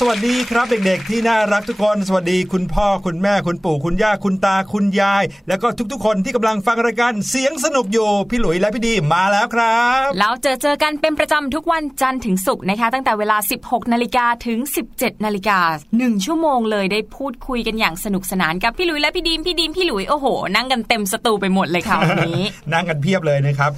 สวัสดีครับเด็กๆ ที่น่ารักทุกคนสวัสดีคุณพ่อคุณแม่คุณปู่คุณย่าคุณตาคุณยาย แล้วก็ทุกๆ คนที่กำลังฟังรายการเสียงสนุกอยู่พี่หลุยและพี่ดีมาแล้วครับแล้วเจอเจอกันเป็นประจำทุกวันจันทร์ถึงศุกร์นะคะ ตั้งแต่เวลา 16นาฬิกาถึง 17นาฬิกา1ชั่วโมงเลยได้พูดคุยกันอย่างสนุกสนานกับพี่หลุยและพี่ดีมพี่ดีมพี่หลุยโอ้โห นั่งกันเต็มสตูไปหมดเลยค่ะวันนี้ นั่งกันเพียบเลยนะครับ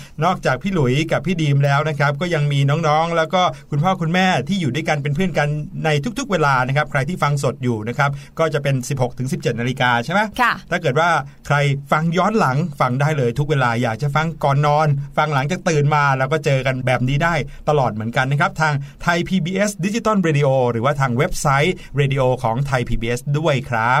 นอกจากพี่หลุยกับพี่ดีมแล้วนะครับก็ยังมีน้องๆ แล้วก็คุณพ่อคุณแม่ที่อยู่ด้วยกันเป็นเพื่อนกันในทุกๆ เวลานะครับใครที่ฟังสดอยู่นะครับก็จะเป็น 16 ถึง 17 นาฬิกาใช่ไหมค่ะถ้าเกิดว่าใครฟังย้อนหลังฟังได้เลยทุกเวลาอยากจะฟังก่อนนอน ฟังหลังจากตื่นมาแล้วก็เจอกันแบบนี้ได้ตลอดเหมือนกันนะครับทางไทย PBS Digital Radio หรือว่าทางเว็บไซต์ Radio ของไทย PBS ด้วยครับ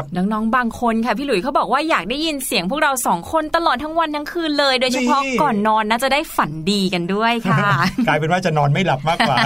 น้องๆบางคนค่ะพี่หลุยเขาบอกว่าอยากได้ยินเสียงพวกเราสองคนตลอดทั้งวันทั้งคืนเลย โดยเฉพาะนี่ก่อนนอนนะจะได้ฝันดีกันด้วยค่ะ กลายเป็นว่าจะนอนไม่หลับมากกว่า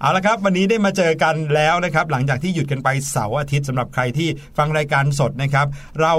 เอาละครับวันนี้ได้มาเจอกันแล้วนะครับ หลังจากที่หยุดกันไปเสาร์อาทิตย์สำหรับใครที่ฟังรายการสดนะครับ เรา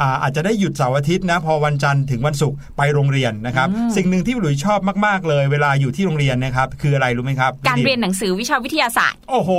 อาอาจจะได้หยุดเสาร์อาทิตย์นะพอวันจันทร์ถึงวันศุกร์ไปโรงเรียนนะครับ สิ่งหนึ่งที่หลุยชอบมากๆเลย เวลาอยู่ที่โรงเรียนนะครับ คืออะไรรู้ไหมครับ การเรียนหนังสือวิชาวิทยาศาสตร์ โอ้โห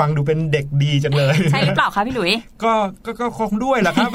ฟังดูเป็นเด็กดีจังเลย ใช่หรือเปล่าคะพี่หลุยก็ก็ก็คงด้วยแหละครับ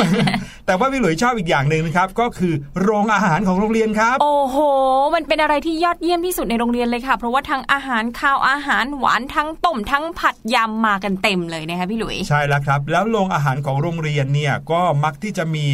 แต่ว่าพี่หลุยชอบอีกอย่างหนึ่งนะครับก็คือโรงอาหารของโรงเรียนครับ โอ้โห มันเป็นอะไรที่ยอดเยี่ยมที่สุดในโรงเรียนเลยค่ะ เพราะว่าทั้งอาหารข้าวอาหารหวานทั้งต้มทั้งผัดยำมากันเต็มเลยนะคะพี่หลุยใช่แล้วครับ แล้วโรงอาหารของโรงเรียนเนี่ยก็มักที่จะมี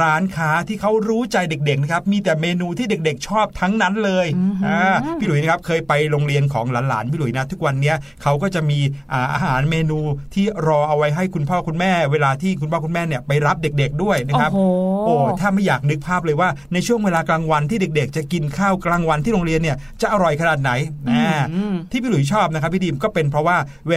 ร้านค้าที่เขารู้ใจเด็กๆนะครับมีแต่เมนูที่เด็กๆ ชอบทั้งนั้นเลยอ่าพี่หลุยนะครับเคยไปโรงเรียนของหลานๆพี่หลุยนะทุกวันเนี้ยเขาก็จะมีอ่าอาหารเมนูที่รอเอาไว้ให้คุณพ่อคุณแม่ เวลาที่คุณพ่อคุณแม่เนี่ยไปรับเด็กๆด้วยนะครับโอ้โหโอ้ถ้าไม่อยากนึกภาพเลยว่าในช่วงเวลากลางวันที่เด็ก ๆ จะกินข้าวกลางวันที่โรงเรียนเนี่ยจะอร่อยขนาดไหนนะอืมที่พี่หลุยชอบนะครับพี่ดีมก็เป็นเพราะว่าเว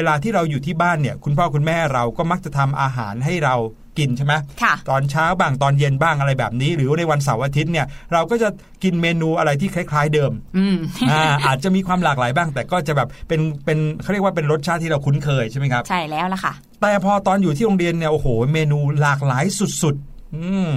ลาที่เราอยู่ที่บ้านเนี่ยคุณพ่อคุณแม่เราก็มักจะทำอาหารให้เรากินใช่ไหมค่ะตอนเช้าบ้างตอนเย็นบ้างอะไรแบบนี้ หรือในวันเสาร์อาทิตย์เนี่ยเราก็จะกินเมนูอะไรที่คล้าย ๆ เดิมอืมอ่าอาจจะมีความหลากหลายบ้าง แต่ก็จะแบบเป็นเป็นเขาเรียกว่าเป็นรสชาติที่เราคุ้นเคยใช่ไหมครับ ใช่แล้วล่ะค่ะ แต่พอตอนอยู่ที่โรงเรียนเนี่ยโอ้โห เมนูหลากหลายสุดๆ อืม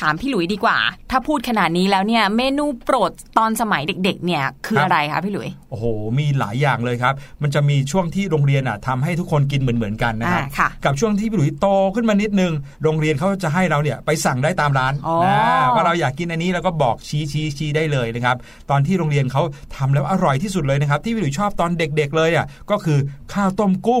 ถามพี่หลุยดีกว่า ถ้าพูดขนาดนี้แล้วเนี่ยเมนูโปรดตอนสมัยเด็ก ๆ เนี่ยคือครับอะไรคะพี่หลุยโอ้โหมีหลายอย่างเลยครับ มันจะมีช่วงที่โรงเรียนอะทำให้ทุกคนกินเหมือนเหมือนๆกันนะครับอ่าค่ะกับช่วงที่พี่หลุยโตขึ้นมานิดนึง โรงเรียนเขาจะให้เราเนี่ยไปสั่งได้ตามร้านอ๋อนะว่าเราอยากกินอันนี้เราก็บอกชี้ชี้ชี้ได้เลยนะครับตอนที่โรงเรียนเขาทำแล้วอร่อยที่สุดเลยนะครับที่พี่หลุยชอบตอนเด็ก ๆ เลยอะก็คือข้าวต้มกุ้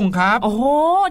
งครับโอ้โห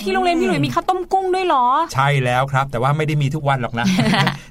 ที่โรงเรียนพี่หลุยมีข้าวต้มกุ้งด้วยเหรอ ใช่แล้วครับ แต่ว่าไม่ได้มีทุกวันหรอกนะ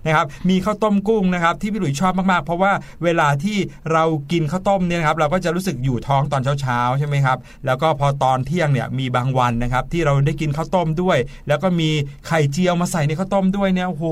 นะครับมีข้าวต้มกุ้งนะครับที่พี่หลุยชอบมากๆ เพราะว่าเวลาที่เรากินข้าวต้มเนี่ยนะครับเราก็จะรู้สึกอยู่ท้องตอนเช้าๆใช่ไหมครับแล้วก็พอตอนเที่ยงเนี่ยมีบางวันนะครับที่เราได้กินข้าวต้มด้วย แล้วก็มีไข่เจียวมาใส่ในข้าวต้มด้วยเนี่ยโอ้โห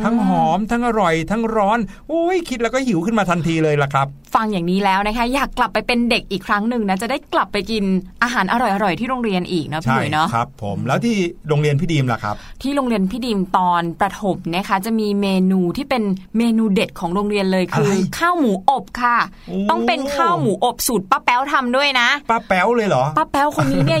ทั้งหอมทั้งอร่อย ทั้งร้อนโอ้ยคิดแล้วก็หิวขึ้นมาทันทีเลยล่ะครับ ฟังอย่างนี้แล้วนะคะ อยากกลับไปเป็นเด็กอีกครั้งหนึ่งนะจะได้กลับไปกินอาหารอร่อยๆที่โรงเรียนอีกเนาะพี่ใช่หลุยเนาะครับผมแล้วที่โรงเรียนพี่ดีมล่ะครับ ที่โรงเรียนพี่ดิมตอนประถมนะคะจะมีเมนูที่เป็นเมนูเด็ดของโรงเรียนเลยคืออะไรข้าวหมูอบค่ะโอ้ต้องเป็นข้าวหมูอบสูตรป้าแป๊วทำด้วยนะป้าแป๊วเลยเหรอป้าแป๊วคนนี้เนี่ย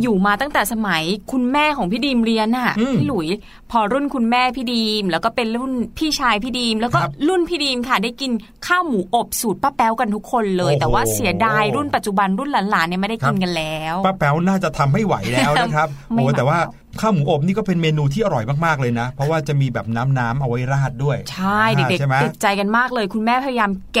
อยู่มาตั้งแต่สมัยคุณแม่ของพี่ดีมเรียนน่ะอืมพี่หลุย พอรุ่นคุณแม่พี่ดีม แล้วก็เป็นรุ่นพี่ชายพี่ดีม แล้วก็ครับรุ่นพี่ดีมค่ะ ได้กินข้าวหมูอบสูตรป้าแป๊วกันทุกคนเลยโอ้โหแต่ว่าเสียดายรุ่นปัจจุบันรุ่นหลานๆเนี่ยไม่ได้กินกันแล้วป้าแป๊วน่าจะทำไม่ไหวแล้วนะครับไม่โอ้ไหวแต่ว่าแล้ว ข้าวหมูอบนี่ก็เป็นเมนูที่อร่อยมากๆเลยนะ เพราะว่าจะมีแบบน้ำน้ำๆเอาไว้ราดด้วย ใช่เด็กใช่ไหมๆติดใจกันมากเลย คุณแม่พยายามแก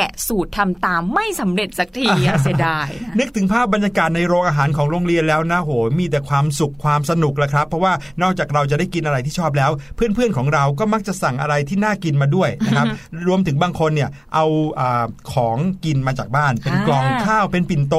ะสูตรทำตามไม่สำเร็จสักทีอะเสียดายนะนึกถึงภาพบรรยากาศในโรงอาหารของโรงเรียนแล้วนะโหมีแต่ความสุขความสนุกแหละครับ เพราะว่านอกจากเราจะได้กินอะไรที่ชอบแล้ว เพื่อนๆของเราก็มักจะสั่งอะไรที่น่ากินมาด้วยนะครับรวมถึงบางคนเนี่ยเอาอาของกินมาจากบ้าน เป็นกล่องอ่าข้าวเป็นปิ่นโต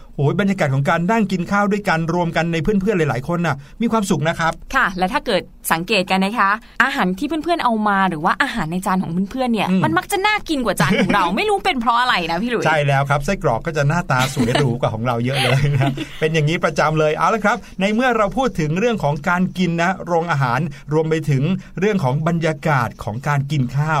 โอ้ยบรรยากาศของการนั่งกินข้าวด้วยกันรวมกันในเพื่อนๆหลายๆคนน่ะ มีความสุขนะครับ ค่ะ และถ้าเกิดสังเกตกันนะคะ อาหารที่เพื่อนๆเอามาหรือว่าอาหารในจานของเพื่อนๆเนี่ยอืมมันมักจะน่ากินกว่าจานของเรา ไม่รู้เป็นเพราะอะไรนะพี่หลุยใช่แล้วครับไส้กรอกก็จะหน้าตาสวยหรูกว่าของเราเยอะเลยนะเป็นอย่างนี้ประจำเลยเอาละครับ ในเมื่อเราพูดถึงเรื่องของการกินนะโรงอาหารรวมไปถึงเรื่องของบรรยากาศของการกินข้าว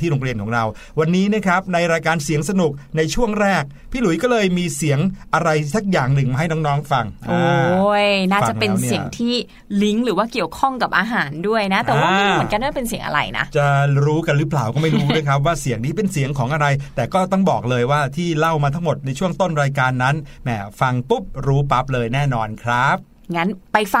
ที่โรงเรียนของเรา วันนี้นะครับในรายการเสียงสนุกในช่วงแรก พี่หลุยก็เลยมีเสียงอะไรสักอย่างหนึ่งมาให้น้องๆฟัง โอ้อ่ายน่าจะเป็นฟังแล้วเนี่ยเสียงที่ลิงก์หรือว่าเกี่ยวข้องกับอาหารด้วยนะ แต่ว่าอ่าไม่รู้เหมือนกันว่าเป็นเสียงอะไรนะ จะรู้กันหรือเปล่าก็ไม่รู้นะครับ ว่าเสียงนี้เป็นเสียงของอะไร แต่ก็ต้องบอกเลยว่าที่เล่ามาทั้งหมดในช่วงต้นรายการนั้นแหมฟังปุ๊บรู้ปั๊บเลยแน่นอนครับงั้นไปฟั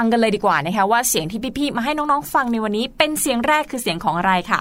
งกันเลยดีกว่านะคะว่าเสียงที่พี่ๆมาให้น้องๆฟังในวันนี้เป็นเสียงแรกคือเสียงของอะไรค่ะ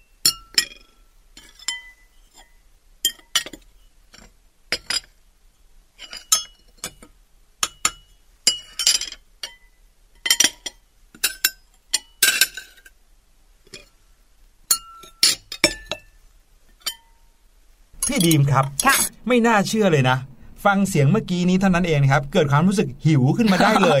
พี่ดีมครับ ค่ะ ไม่น่าเชื่อเลยนะ ฟังเสียงเมื่อกี้นี้เท่านั้นเองนะครับ เกิดความรู้สึกหิวขึ้นมาได้เลย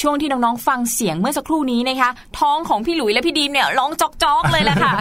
ช่วงที่น้องๆฟังเสียงเมื่อสักครู่นี้นะคะ ท้องของพี่หลุยและพี่ดีมเนี่ยร้องจอกๆเลยแหละค่ะ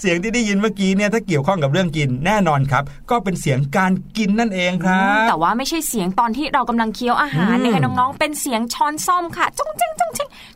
เสียงที่ได้ยินเมื่อกี้เนี่ยถ้าเกี่ยวข้องกับเรื่องกินแน่นอนครับ ก็เป็นเสียงการกินนั่นเองครับ แต่ว่าไม่ใช่เสียงตอนที่เรากำลังเคี้ยวอาหารอืมนะคะน้องๆ เป็นเสียงช้อนซ่อมค่ะจ้องเจ้งจ้องเจ้ง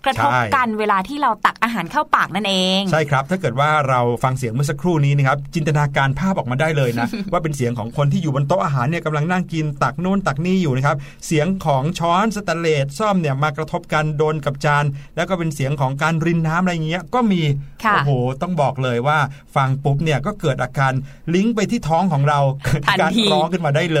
กระทบใช่กันเวลาที่เราตักอาหารเข้าปากนั่นเอง ใช่ครับ ถ้าเกิดว่าเราฟังเสียงเมื่อสักครู่นี้นะครับจินตนาการภาพออกมาได้เลยนะ ว่าเป็นเสียงของคนที่อยู่บนโต๊ะอาหารเนี่ยกำลังนั่งกินตักโน่นตักนี่อยู่นะครับเสียงของช้อนสแตนเลสซ่อมเนี่ยมากระทบกันโดนกับจาน แล้วก็เป็นเสียงของการรินน้ำอะไรเงี้ยก็มีค่ะโอ้โหต้องบอกเลยว่าฟังปุ๊บเนี่ยก็เกิดอาการลิงก์ไปที่ท้องของเราเกิดทันการทีร้องขึ้นมาได้เล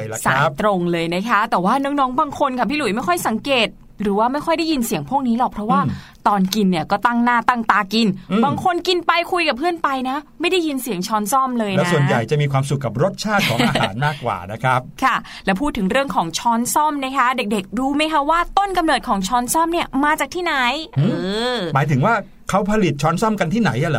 ยละคสายรับตรงเลยนะคะ แต่ว่าน้องๆบางคนค่ะพี่หลุยไม่ค่อยสังเกต หรือว่าไม่ค่อยได้ยินเสียงพวกนี้หรอกเพราะว่าอืมตอนกินเนี่ยก็ตั้งหน้าตั้งตากินอืมบางคนกินไปคุยกับเพื่อนไปนะ ไม่ได้ยินเสียงช้อนซ่อมเลยนะ แล้วส่วนใหญ่จะมีความสุขกับรสชาติของอาหารมากกว่านะครับ ค่ะ แล้วพูดถึงเรื่องของช้อนซ่อมนะคะ เด็กๆ รู้ไหมคะว่าต้นกำเนิดของช้อนซ่อมเนี่ยมาจากที่ไหนอืเอมอหมายถึงว่า เขาผลิตช้อนซ่อมกันที่ไหนอะเหร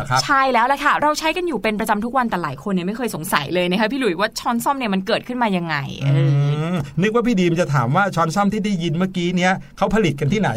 อครับ ใช่แล้วล่ะค่ะ เราใช้กันอยู่เป็นประจำทุกวันแต่หลายคนเนี่ยไม่เคยสงสัยเลยนะคะพี่หลุยว่าช้อนซ่อมเนี่ยมันเกิดขึ้นมายังไงเออมนึกว่าพี่ดีมจะถามว่าช้อนซ่อมที่ได้ยินเมื่อกี้เนี้ยเขาผลิตกันที่ไหน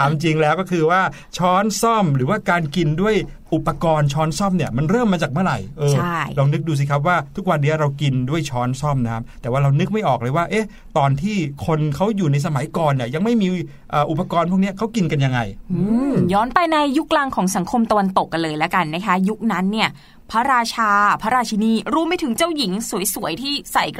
ตามจริงแล้วก็คือว่าช้อนซ่อมหรือว่าการกินด้วย อุปกรณ์ช้อนซ่อมเนี่ยมันเริ่มมาจากเมื่อไหร่เออใช่ลองนึกดูสิครับว่าทุกวันนี้เรากินด้วยช้อนซ่อมนะครับแต่ว่าเรานึกไม่ออกเลยว่า เอ๊ะ ตอนที่คนเขาอยู่ในสมัยก่อนเนี่ยยังไม่มีเอ่ออุปกรณ์พวกเนี้ยเขากินกันยังไงอืมย้อนไปในยุคกลางของสังคมตะวันตกกันเลยแล้วกันนะคะ ยุคนั้นเนี่ย พระราชา พระราชินีรวมไปถึงเจ้าหญิงสวยๆที่ใส่ก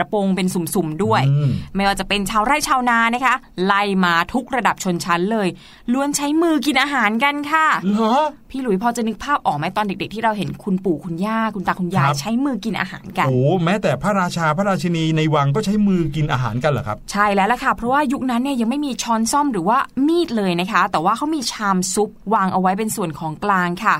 ระโปรงเป็นสุ่มๆด้วยอืมไม่ว่าจะเป็นชาวไร่ชาวนานะคะ ไล่มาทุกระดับชนชั้นเลยล้วนใช้มือกินอาหารกันค่ะเหรอพี่หลุยพอจะนึกภาพออกไหมตอนเด็ก ๆ ที่เราเห็นคุณปู่คุณย่าคุณตาคุณยายครับใช้มือกินอาหารกันโอ้แม้แต่พระราชาพระราชินีในวังก็ใช้มือกินอาหารกันเหรอครับ ใช่แล้วล่ะค่ะ เพราะว่ายุคนั้นเนี่ยยังไม่มีช้อนซ่อมหรือว่ามีดเลยนะคะ แต่ว่าเขามีชามซุปวางเอาไว้เป็นส่วนของกลางค่ะ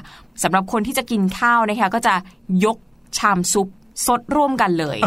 สำหรับคนที่จะกินข้าวนะคะก็จะยกชามซุปซดร่วมกันเลย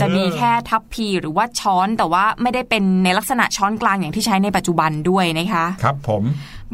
จะมีแค่ทัพพีหรือว่าช้อนแต่ว่าไม่ได้เป็นในลักษณะช้อนกลางอย่างที่ใช้ในปัจจุบันด้วยนะคะ ครับผม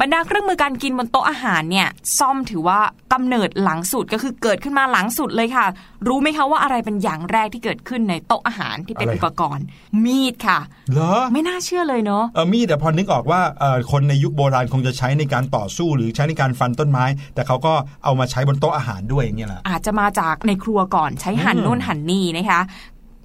บรรดาเครื่องมือการกินบนโต๊ะอาหารเนี่ยซ่อมถือว่ากำเนิดหลังสุดก็คือเกิดขึ้นมาหลังสุดเลยค่ะ รู้ไหมคะว่าอะไรเป็นอย่างแรกที่เกิดขึ้นในโต๊ะอาหารที่เป็นอะไรอุปกรณ์ มีดค่ะเหรอไม่น่าเชื่อเลยเนาะเออมีดแต่พอนึกออกว่าเออคนในยุคโบราณคงจะใช้ในการต่อสู้หรือใช้ในการฟันต้นไม้ แต่เขาก็เอามาใช้บนโต๊ะอาหารด้วยอย่างเงี้ยแหละอาจจะมาจากในครัวก่อนใช้หั่นอืมนู่นหั่นนี่นะคะ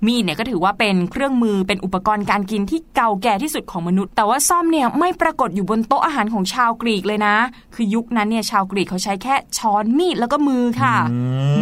มีดเนี่ยก็ถือว่าเป็นเครื่องมือเป็นอุปกรณ์การกินที่เก่าแก่ที่สุดของมนุษย์ แต่ว่าซ่อมเนี่ยไม่ปรากฏอยู่บนโต๊ะอาหารของชาวกรีกเลยนะ คือยุคนั้นเนี่ยชาวกรีกเขาใช้แค่ช้อนมีดแล้วก็มือค่ะ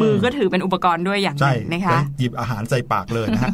มือก็ถือเป็นอุปกรณ์ด้วยอย่างหใช่นึ่งนะคะหยิบอาหารใส่ปากเลยนะฮะ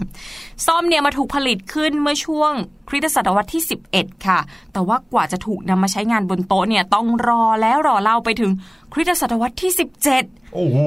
ซ่อมเนี่ยมาถูกผลิตขึ้นเมื่อช่วงคริสตศตวรรษที่ 11 ค่ะ แต่ว่ากว่าจะถูกนำมาใช้งานบนโต๊ะเนี่ยต้องรอแล้วรอเล่าไปถึงคริสตศตวรรษที่ 17 โอ้โห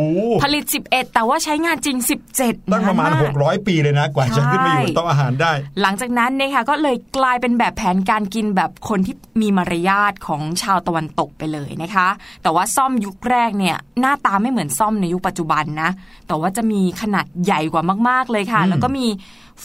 ผลิต 11 แต่ว่าใช้งานจริง 17ตั้งประมาณนนก600 ปีเลยนะ กว่าจะขึ้นมาอยู่บนโต๊ะอาหารได้ หลังจากนั้นเนี่ยค่ะก็เลยกลายเป็นแบบแผนการกินแบบคนที่มีมารยาทของชาวตะวันตกไปเลยนะคะ แต่ว่าซ่อมยุคแรกเนี่ย หน้าตาไม่เหมือนซ่อมในยุคปัจจุบันนะ แต่ว่าจะมีขนาดใหญ่กว่ามาก ๆเลยค่ะอืมแล้วก็มี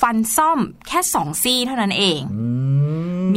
ฟันซ่อมแค่สองซี่เท่านั้นเองอื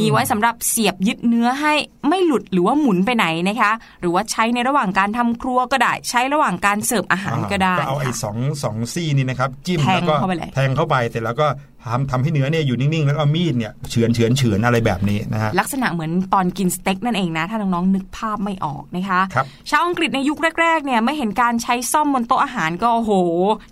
มีไว้สำหรับเสียบยึดเนื้อให้ไม่หลุดหรือว่าหมุนไปไหนนะคะ หรือว่าใช้ในระหว่างการทำครัวก็ได้ ใช้ระหว่างการเสิร์ฟอาหารก็ได้ก็เอาไอ้ค่ะสองสองซี่นี่นะครับ จิ้มแทงแล้วก็เข้าไปเลยแทงเข้าไปเสร็จแล้วก็ทำทำให้เนื้อเนี่ยอยู่นิ่งๆ แล้วก็เอามีดเนี่ยเฉือนเฉือนเฉือนอะไรแบบนี้นะฮะลักษณะเหมือนตอนกินสเต็กนั่นเองนะ ถ้าน้องๆนึกภาพไม่ออกนะคะครับชาวอังกฤษในยุคแรกๆเนี่ยไม่เห็นการใช้ซ่อมบนโต๊ะอาหารก็โอ้โห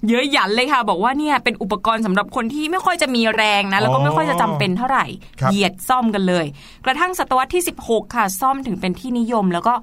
เยอะหยันเลยค่ะ บอกว่าเนี่ยเป็นอุปกรณ์สำหรับคนที่ไม่ค่อยจะมีแรงนะแล้วก็ไม่ค่อยจะจำเป็นเท่าไหร่ครับเหยียดซ่อมกันเลย กระทั่งศตวรรษที่ 16 ค่ะ ซ่อมถึงเป็นที่นิยม แล้วก็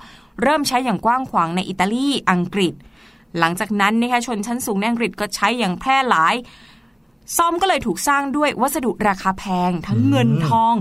เริ่มใช้อย่างกว้างขวางในอิตาลีอังกฤษ หลังจากนั้นนะคะชนชั้นสูงในอังกฤษก็ใช้อย่างแพร่หลาย ซ่อมก็เลยถูกสร้างด้วยวัสดุราคาแพง ทั้งเงินทอง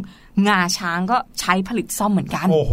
งาช้างก็ใช้ผลิตซ่อมเหมือนกัน โอ้โห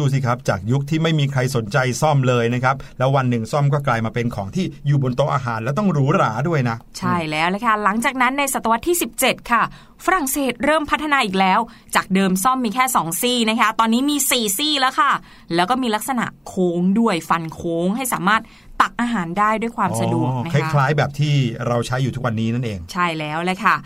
ดูสิครับ จากยุคที่ไม่มีใครสนใจซ่อมเลยนะครับ แล้ววันหนึ่งซ่อมก็กลายมาเป็นของที่อยู่บนโต๊ะอาหาร แล้วต้องหรูหราด้วยนะ ใช่แล้วเลยค่ะหลังจากนั้นในศตวรรษที่ 17 ค่ะ ฝรั่งเศสเริ่มพัฒนาอีกแล้ว จากเดิมซ่อมมีแค่ 2 ซี่นะคะ ตอนนี้มี 4 ซี่แล้วค่ะ แล้วก็มีลักษณะโค้งด้วยฟันโค้งให้สามารถ ตักอาหารได้ด้วยความสะดวกนะคคะล้ายๆ แบบที่เราใช้อยู่ทุกวันนี้นั่นเอง ใช่แล้วเลยค่ะ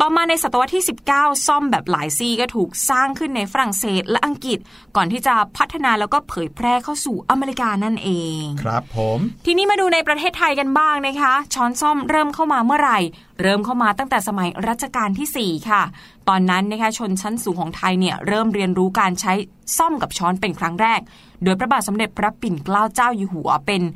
ต่อมาในศตวรรษที่ 19 ซ่อมแบบหลายซี่ก็ถูกสร้างขึ้นในฝรั่งเศสและอังกฤษ ก่อนที่จะพัฒนาแล้วก็เผยแพร่เข้าสู่อเมริกานั่นเอง ครับผม ทีนี้มาดูในประเทศไทยกันบ้างนะคะ ช้อนซ่อมเริ่มเข้ามาเมื่อไหร่เริ่มเข้ามาตั้งแต่สมัยรัชกาลที่ 4 ค่ะ ตอนนั้นนะคะชนชั้นสูงของไทยเนี่ยเริ่มเรียนรู้การใช้ซ่อมกับช้อนเป็นครั้งแรก โดยพระบาทสมเด็จพระปิ่นเกล้าเจ้าอยู่หัว เป็น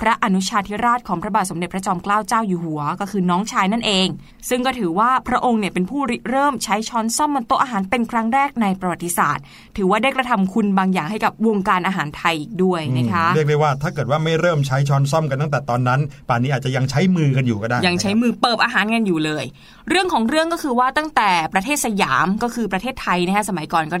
พระอนุชาธิราชของพระบาทสมเด็จพระจอมเกล้าเจ้าอยู่หัว ก็คือน้องชายนั่นเอง ซึ่งก็ถือว่าพระองค์เนี่ยเป็นผู้ริเริ่มใช้ช้อนซ่อมบนโต๊ะอาหารเป็นครั้งแรกในประวัติศาสตร์ ถือว่าได้กระทำคุณบางอย่างให้กับวงการอาหารไทยอีกด้วยนะคะเรียกได้ว่าถ้าเกิดว่าไม่เริ่มใช้ช้อนซ่อมกันตั้งแต่ตอนนั้น ป่านนี้อาจจะยังใช้มือกันอยู่ก็ได้ ยังใช้มือเปิบอาหารกันอยู่เลย เรื่องของเรื่องก็คือว่าตั้งแต่ประเทศสยามก็คือประเทศไทยนะคะสมัยก่อนก็เ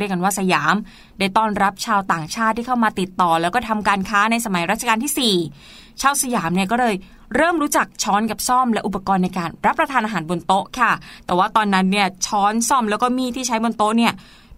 รียกกันว่าสยาม ได้ต้อนรับชาวต่างชาติที่เข้ามาติดต่อ แล้วก็ทำการค้าในสมัยรัชกาลที่ 4 ชาวสยามเนี่ยก็เลยเริ่มรู้จักช้อนกับซ่อมและอุปกรณ์ในการรับประทานอาหารบนโต๊ะค่ะ แต่ว่าตอนนั้นเนี่ยช้อนซ่อมแล้วก็มีดที่ใช้บนโต๊ะเนี่ย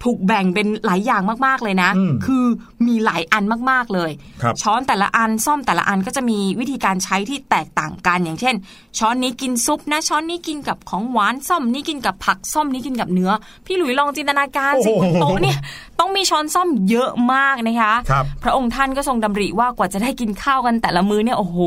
ถูกแบ่งเป็นหลายอย่างมากๆเลยนะอืมคือมีหลายอันมากๆเลยครับช้อนแต่ละอันซ่อมแต่ละอันก็จะมีวิธีการใช้ที่แตกต่างกันอย่างเช่น ช้อนนี้กินซุปนะ ช้อนนี้กินกับของหวานซ่อมนี้กินกับผักซ่อมนี้กินกับเนื้อ พี่หลุยลองจินตนาการสิโอ้บโหนโต๊ะเนี่ยต้องมีช้อนซ่อมเยอะมากนะคะครับพระองค์ท่านก็ทรงดำริว่ากว่าจะได้กินข้าวกันแต่ละมื้อเนี่ยโอ้โห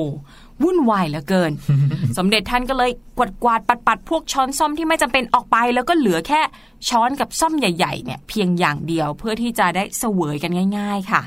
วุ่นวายเหลือเกิน สมเด็จท่านก็เลยกวาดกวาดปัดปัดพวกช้อนซ่อมที่ไม่จำเป็นออกไป แล้วก็เหลือแค่ช้อนกับซ่อมใหญ่ๆเนี่ยเพียงอย่างเดียวเพื่อที่จะได้เสวยกันง่าย ๆ ค่ะ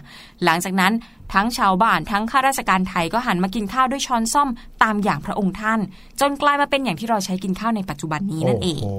หลังจากนั้น ทั้งชาวบ้านทั้งข้าราชการไทยก็หันมากินข้าวด้วยช้อนซ่อมตามอย่างพระองค์ท่าน จนกลายมาเป็นอย่างที่เราใช้กินข้าวในปัจจุบันนี้นั่นเอง โอ้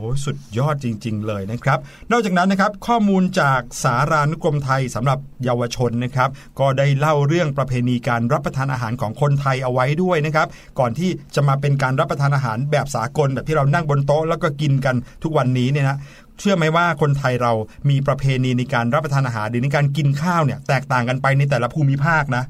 โหสุดยอดจริง ๆ เลยนะครับ นอกจากนั้นนะครับข้อมูลจากสารานุกรมไทยสำหรับเยาวชนนะครับ ก็ได้เล่าเรื่องประเพณีการรับประทานอาหารของคนไทยเอาไว้ด้วยนะครับ ก่อนที่จะมาเป็นการรับประทานอาหารแบบสากลแบบที่เรานั่งบนโต๊ะแล้วก็กินกันทุกวันนี้เนี่ยนะ เชื่อไหมว่าคนไทยเรามีประเพณีในการรับประทานอาหารหรือในการกินข้าวเนี่ยแตกต่างกันไปในแต่ละภูมิภาคนะ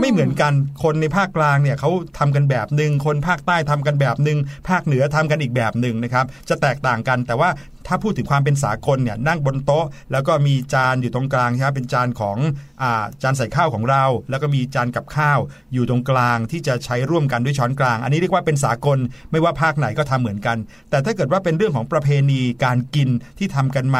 ไม่เหมือนกันคนในภาคกลางเนี่ยเขาทำกันแบบหนึ่งคนภาคใต้ทำกันแบบหนึ่งภาคเหนือทำกันอีกแบบหนึ่งนะครับจะแตกต่างกันแต่ว่า ถ้าพูดถึงความเป็นสากลเนี่ยนั่งบนโต๊ะ แล้วก็มีจานอยู่ตรงกลางใช่ไหมเป็นจานของอาจานใส่ข้าวของเรา แล้วก็มีจานกับข้าวอยู่ตรงกลางที่จะใช้ร่วมกันด้วยช้อนกลาง อันนี้เรียกว่าเป็นสากลไม่ว่าภาคไหนก็ทำเหมือนกัน แต่ถ้าเกิดว่าเป็นเรื่องของประเพณีการกินที่ทำกันม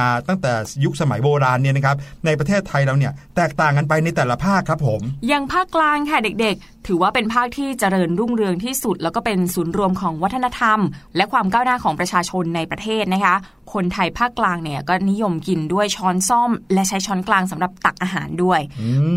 าตั้งแต่ยุคสมัยโบราณเนี่ยนะครับในประเทศไทยเราเนี่ยแตกต่างกันไปในแต่ละภาคครับผมอย่างภาคกลางค่ะเด็กๆ ถือว่าเป็นภาคที่เจริญรุ่งเรืองที่สุด แล้วก็เป็นศูนย์รวมของวัฒนธรรม และความก้าวหน้าของประชาชนในประเทศนะคะคนไทยภาคกลางเนี่ยก็นิยมกินด้วยช้อนซ่อม และใช้ช้อนกลางสำหรับตักอาหารด้วย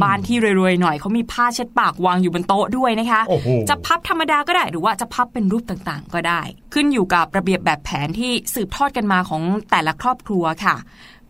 บ้านที่รวยๆหน่อยเขามีผ้าเช็ดปากวางอยู่บนโต๊ะด้วยนะคะโอ้โหจะพับธรรมดาก็ได้หรือว่าจะพับเป็นรูปต่างๆ ก็ได้ ขึ้นอยู่กับระเบียบแบบแผนที่สืบทอดกันมาของแต่ละครอบครัวค่ะ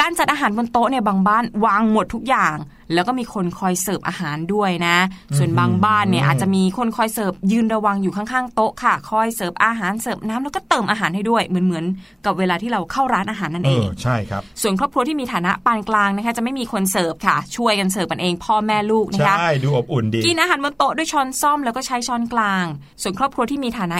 การจัดอาหารบนโต๊ะเนี่ยบางบ้านวางหมดทุกอย่าง แล้วก็มีคนคอยเสิร์ฟอาหารด้วยนะ ส่วนบางบ้านเนี่ยอาจจะมีคนคอยเสิร์ฟยืนระวังอยู่ข้างๆโต๊ะค่ะ คอยเสิร์ฟอาหารเสิร์ฟน้ำแล้วก็เติมอาหารให้ด้วยเหมือนเหมือนๆกับเวลาที่เราเข้าร้านอาหารนั่นเอเองอใช่ครับส่วนครอบครัวที่มีฐานะปานกลางนะคะจะไม่มีคนเสิร์ฟค่ะ ช่วยกันเสิร์ฟกันเองพ่อแม่ลูกนะคะใช่ดูอบอุ่นดีกินอาหารบนโต๊ะด้วยช้อนซ่อมแล้วก็ใช้ช้อนกลาง ส่วนครอบครัวที่มีฐานะ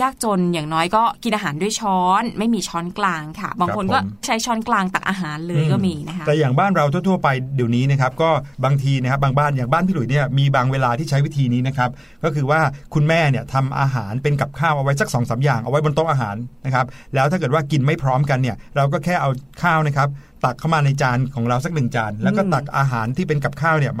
ยากจนอย่างน้อยก็กินอาหารด้วยช้อน ไม่มีช้อนกลางค่ะ บางคนครับผมก็ใช้ช้อนกลางตักอาหารเลยก็มีนะคะแต่อย่างบ้านเราทั่วๆไปเดี๋ยวนี้นะครับก็บางทีนะครับบางบ้านอย่างบ้านพี่หลุยเนี่ยมีบางเวลาที่ใช้วิธีนี้นะครับก็คือว่าคุณแม่เนี่ยทำอาหารเป็นกับข้าวเอาไว้สักสองสาอย่างเอาไว้บนโต๊ะอาหารนะครับแล้วถ้าเกิดว่ากินไม่พร้อมกันเนี่ยเราก็แค่เอาข้าวนะครับตักเข้ามาในจานของเราสักหนึ่งจาน แล้วก็ตักอาหารที่เป็นกับข้าวเนี่ยม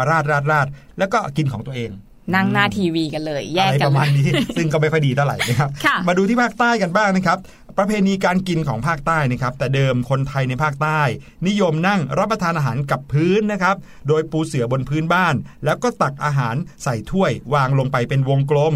าราดราดราดแล้วก็กินของตัวเองนั่งหน้าทีวีกันเลย แยกอะไรกัปนระเลมาณยนี้ ซึ่งก็ไม่ค่อยดีเท่าไหร่นะครับค่ะมาดูที่ภาคใต้กันบ้างนะครับ ประเพณีการกินของภาคใต้นะครับแต่เดิมคนไทยในภาคใต้ นิยมนั่งรับประทานอาหารกับพื้นนะครับ โดยปูเสือบนพื้นบ้าน แล้วก็ตักอาหารใส่ถ้วยวางลงไปเป็นวงกลม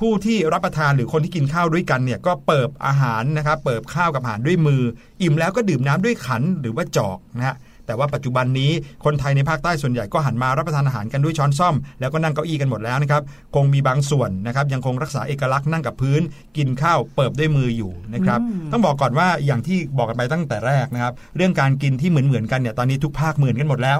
ผู้ที่รับประทานหรือคนที่กินข้าวด้วยกันเนี่ยก็เปิบอาหารนะครับเปิบข้าวกับอาหารด้วยมือ อิ่มแล้วก็ดื่มน้ำด้วยขันหรือว่าจอกนะฮะ แต่ว่าปัจจุบันนี้คนไทยในภาคใต้ส่วนใหญ่ก็หันมารับประทานอาหารกันด้วยช้อนซ่อม แล้วก็นั่งเก้าอี้กันหมดแล้วนะครับคงมีบางส่วนนะครับยังคงรักษาเอกลักษณ์นั่งกับพื้น กินข้าวเปิบด้วยมืออยู่นะครับต้องบอกก่อนว่าอย่างที่บอกกันไปตั้งแต่แรกนะครับเรื่องการกินที่เหมือนเหมือนๆกันเนี่ยตอนนี้ทุกภาคเหมือนกันหมดแล้ว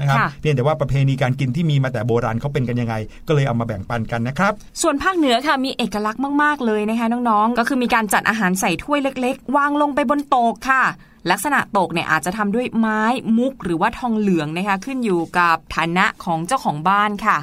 นะครับค่ะเพียงแต่ว่าประเพณีการกินที่มีมาแต่โบราณเขาเป็นกันยังไง ก็เลยเอามาแบ่งปันกันนะครับส่วนภาคเหนือค่ะมีเอกลักษณ์มาก ๆ เลยนะคะน้องๆ ก็คือมีการจัดอาหารใส่ถ้วยเล็ก ๆ วางลงไปบนโต๊ะค่ะ ลักษณะโต๊ะเนี่ยอาจจะทำด้วยไม้มุกหรือว่าทองเหลืองนะคะขึ้นอยู่กับฐานะของเจ้าของบ้านค่ะ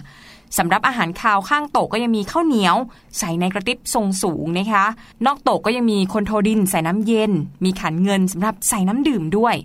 สำหรับอาหารคาวข้างโต๊ะก็ยังมีข้าวเหนียว ใส่ในกระติบทรงสูงนะคะ นอกโต๊ะก็ยังมีคนโทดินใส่น้ำเย็น มีขันเงินสำหรับใส่น้ำดื่มด้วย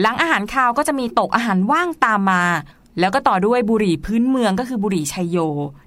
หลังอาหารคาวก็จะมีโต๊ะอาหารว่างตามมา แล้วก็ต่อด้วยบุหรี่พื้นเมืองก็คือบุหรี่ชัยโย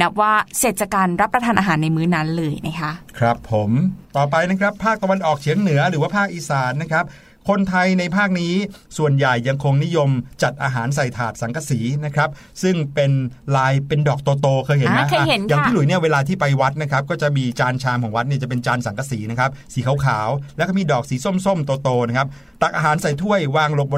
นับว่าเสร็จจากการรับประทานอาหารในมื้อนั้นเลยนะคะ ครับผม ต่อไปนะครับภาคตะวันออกเฉียงเหนือหรือว่าภาคอีสานนะครับ คนไทยในภาคนี้ ส่วนใหญ่ยังคงนิยมจัดอาหารใส่ถาดสังกะสีนะครับ ซึ่งเป็นลายเป็นดอกโตๆเคยเห็นไหมอ่าเคยเห็นอะอย่างค่ะพี่หลุยเนี่ยเวลาที่ไปวัดนะครับ ก็จะมีจานชามของวัดเนี่ยจะเป็นจานสังกะสีนะครับสีขาวๆแล้วก็มีดอกสีส้มๆโตๆนะครับ ตักอาหารใส่ถ้วยวางลงบ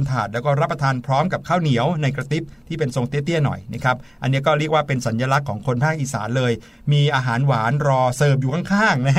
นถาดแล้วก็รับประทานพร้อมกับข้าวเหนียวในกระติบที่เป็นทรงเตี้ยๆหน่อยนะครับอันนี้ก็เรียกว่าเป็นสัญลักษณ์ของคนภาคอีสานเลย มีอาหารหวานรอเสิร์ฟอยู่ข้างๆนะ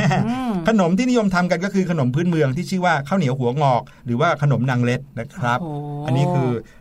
ขนมที่นิยมทำกันก็คือขนมพื้นเมืองที่ชื่อว่าข้าวเหนียวหัวงอก หรือว่าขนมนางเล็ดนะครับโอ้อันนี้คือเอ่อ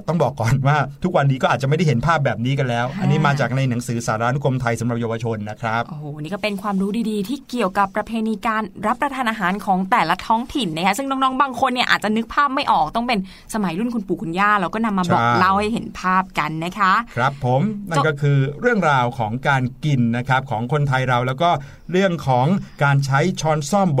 ต้องบอกก่อนว่าทุกวันนี้ก็อาจจะไม่ได้เห็นภาพแบบนี้กันแล้ว อันนี้มาจากในหนังสือสารานุกรมไทยสำหรับเยาวชนนะครับโอ้โหนี่ก็เป็นความรู้ดีๆ ที่เกี่ยวกับประเพณีการรับประทานอาหารของแต่ละท้องถิ่นนะคะซึ่งน้องๆบางคนเนี่ยอาจจะนึกภาพไม่ออกต้องเป็นสมัยรุ่นคุณปู่คุณย่าเราก็นำมาบอกใช่เล่าให้เห็นภาพกันนะคะ ครับผมนั่นก็คือเรื่องราวของการกินนะครับของคนไทยเราแล้วก็ เรื่องของการใช้ช้อนซ่อมบ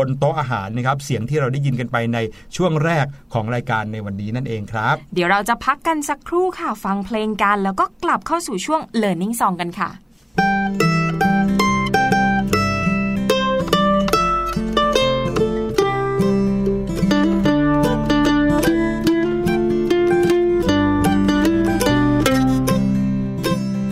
นโต๊ะอาหารนะครับเสียงที่เราได้ยินกันไปในช่วงแรกของรายการในวันนี้นั่นเองครับ เดี๋ยวเราจะพักกันสักครู่ค่ะฟังเพลงกัน แล้วก็กลับเข้าสู่ช่วง Learning Song กันค่ะ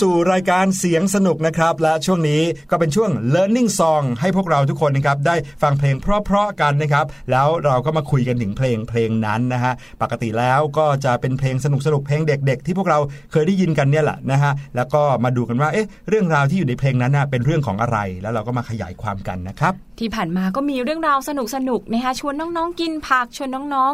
สู่รายการเสียงสนุกนะครับ และช่วงนี้ก็เป็นช่วง learning song ให้พวกเราทุกคนนะครับได้ฟังเพลงเพราะๆกันนะครับ แล้วเราก็มาคุยกันถึงเพลงเพลงนั้นนะฮะปกติแล้วก็จะเป็นเพลงสนุกสนุกเพลงเด็ก ๆ ที่พวกเราเคยได้ยินกันเนี่ยแหละนะฮะแล้วก็มาดูกันว่าเอ๊ะเรื่องราวที่อยู่ในเพลงนั้นนะเป็นเรื่องของอะไร แล้วเราก็มาขยายความกันนะครับที่ผ่านมาก็มีเรื่องราวสนุกสนุกนะคะชวนน้องๆ กินผักชวนน้อง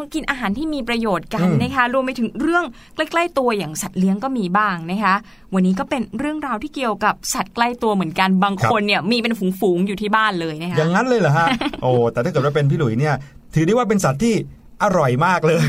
ๆ กินอาหารที่มีประโยชน์กันนะคะรวมไปถึงเรื่องใกล้ ๆ ตัวอย่างสัตว์เลี้ยงก็มีบ้างนะคะ วันนี้ก็เป็นเรื่องราวที่เกี่ยวกับสัตว์ใกล้ตัวเหมือนกันบางคนเนี่ยมีเป็นฝูงๆอยู่ที่บ้านเลยนะคะอย่างนั้นเลยเหรอฮะโอ้แต่ถ้าเกิดว่าเป็นพี่หลุยเนี่ยถือได้ว่าเป็นสัตว์ที่อร่อยมากเลย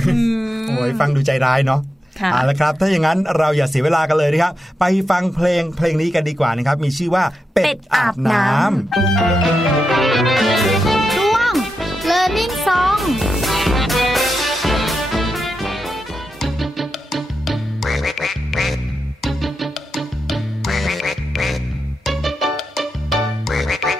โอ้ยฟังดูใจร้ายเนาะค่ะเอาละครับ ถ้าอย่างนั้นเราอย่าเสียเวลากันเลยนะครับ ไปฟังเพลงเพลงนี้กันดีกว่านะครับ มีชื่อว่าเป็ดอาบน้ำ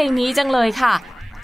ลงนี้จังเลยค่ะ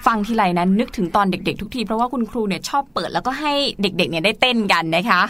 ฟังทีไรนั้นนึกถึงตอนเด็ก ๆ ทุกที เพราะว่าคุณครูเนี่ยชอบเปิดแล้วก็ให้เด็กๆเนี่ยได้เต้นกันนะคะ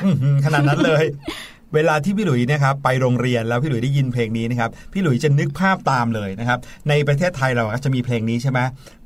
ขนาดนั้นเลย เวลาที่พี่หลุยเนะครับไปโรงเรียนแล้วพี่หลุยได้ยินเพลงนี้นะครับพี่หลุยจะนึกภาพตามเลยนะครับในประเทศไทยเราก็จะมีเพลงนี้ใช่ไหม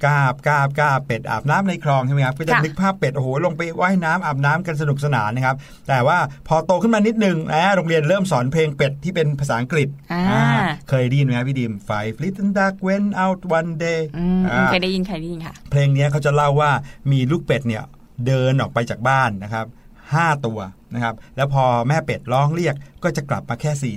กาบกาบกาบเป็ดอาบน้ำในคลองใช่ไหมครับก็จะค่ะนึกภาพเป็ดโอ้โหลงไปว่ายน้ำอาบน้ำกันสนุกสนานนะครับแต่ว่าพอโตขึ้นมานิดนึงนะโรงเรียนเริ่มสอนเพลงเป็ดที่เป็นภาษาอังกฤษอ่าอ่าเคยได้ยินไหมครับพี่ดิม Five little duck went out one day อืมอ่าเคยได้ยินเคยได้ยินค่ะ เพลงเนี้ยเขาจะเล่าว่ามีลูกเป็ดเนี่ยเดินออกไปจากบ้านนะครับ ห้าตัวนะครับ แล้วพอแม่เป็ดร้องเรียกก็จะกลับมาแค่สี่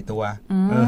ตัวอืมเออ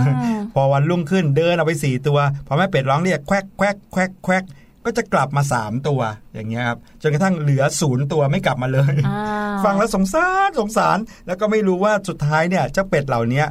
พอวันรุ่งขึ้นเดินออกไปสี่ตัว พอแม่เป็ดร้องเรียกแควกแควกแควกแควกก็จะกลับมาสามตัวอย่างเงี้ยครับจนกระทั่งเหลือศูนย์ตัวไม่กลับมาเลยอ่าฟังแล้วสงสารสงสาร แล้วก็ไม่รู้ว่าสุดท้ายเนี่ยเจ้าเป็ดเหล่านี้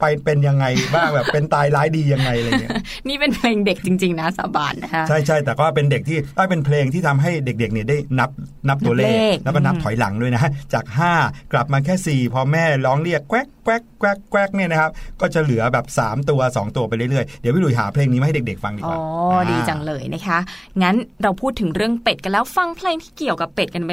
ไปเป็นยังไงบ้างแบบเป็นตายร้ายดียังไงอะไรเงี้ยนี่เป็นเพลงเด็กจริง ๆ นะสาบานนะคะใช่ใช่แต่ก็เป็นเด็กที่ได้เป็นเพลงที่ทำให้เด็กๆเนี่ยได้นับนับตัวเลนับขเลขแล้วก็นับอืมถอยหลังด้วยนะจาก 5 กลับมาแค่ 4 พอแม่ร้องเรียกแควกแควกแควกแควกเนี่ยนะครับก็จะเหลือแบบ 3 ตัว 2 ตัวไปเรื่อยๆ เดี๋ยวพี่หลุยหาเพลงนี้มาให้เด็กๆฟังดีกอ๋ว่าอดีจังเลยนะคะ งั้นเราพูดถึงเรื่องเป็ดกันแล้วฟังเพลงที่เกี่ยวกับเป็ดกันไป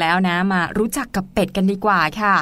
แล้วนะ มารู้จักกับเป็ดกันดีกว่าค่ะ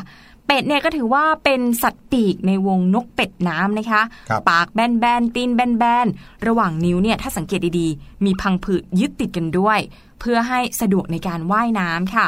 เป็ดเนี่ยก็ถือว่าเป็นสัตว์ปีกในวงนกเป็ดน้ำนะคะครับปากแบนๆตีนแบนๆระหว่างนิ้วเนี่ยถ้าสังเกตดีๆ มีพังผืดยึดติดกันด้วย เพื่อให้สะดวกในการว่ายน้ำค่ะ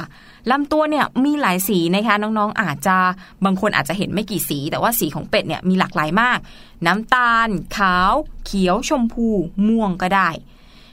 ลำตัวเนี่ยมีหลายสีนะคะน้องๆอาจจะบางคนอาจจะเห็นไม่กี่สี แต่ว่าสีของเป็ดเนี่ยมีหลากหลายมาก น้ำตาล ขาว เขียว ชมพู ม่วงก็ได้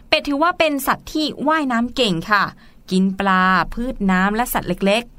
เป็ดถือว่าเป็นสัตว์ที่ว่ายน้ำเก่งค่ะ กินปลาพืชน้ำและสัตว์เล็กๆ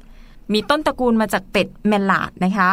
มีต้นตระกูลมาจากเป็ดแมลาดนะคะ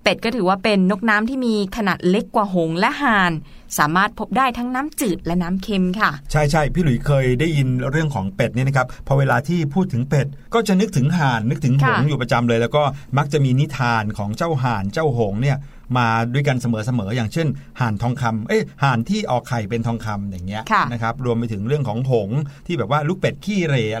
เป็ดก็ถือว่าเป็นนกน้ำที่มีขนาดเล็กกว่าหงและห่าน สามารถพบได้ทั้งน้ำจืดและน้ำเค็มค่ะ ใช่ใช่พี่หลุยเคยได้ยินเรื่องของเป็ดเนี่ยนะครับพอเวลาที่พูดถึงเป็ดก็จะนึกถึงห่านนึกถึงหงค่ะ อยู่ประจำเลย แล้วก็มักจะมีนิทานของเจ้าห่านเจ้าหงเนี่ย มาด้วยกันเสมอๆอย่างเช่น ห่านทองคำเอ้ยห่านที่ออกไข่เป็นทองคำอย่างเงี้ยค่ะนะครับรวมไปถึงเรื่องของหงส์ที่แบบว่าลูกเป็ดขี้เหรอะ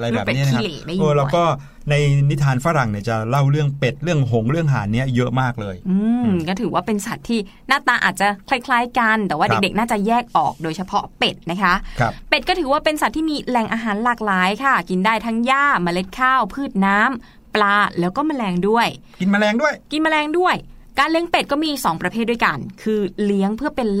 ไรแบบเนี้ยนะครับลูกเป็ดขี้เหร่ได้ยินเออบ่อยแล้วก็ในนิทานฝรั่งเนี่ยจะเล่าเรื่องเป็ดเรื่องหงส์เรื่องห่านเนี้ยเยอะมากเลย อืมก็ถือว่าเป็นสัตว์ที่หน้าตาอาจจะคล้าย ๆ กัน แต่ว่าครัเด็กๆน่าจะแยกออกโดยเฉพาะเป็ดนะคะครับเป็ดก็ถือว่าเป็นสัตว์ที่มีแหล่งอาหารหลากหลายค่ะ กินได้ทั้งหญ้าเมล็ดข้าว พืชน้ำปลาแล้วก็แมลงด้วย กินแมลงด้วย กินแมลงด้วย การเลี้ยงเป็ดก็มี 2 ประเภทด้วยกัน คือเลี้ยงเพื่อเป็นแ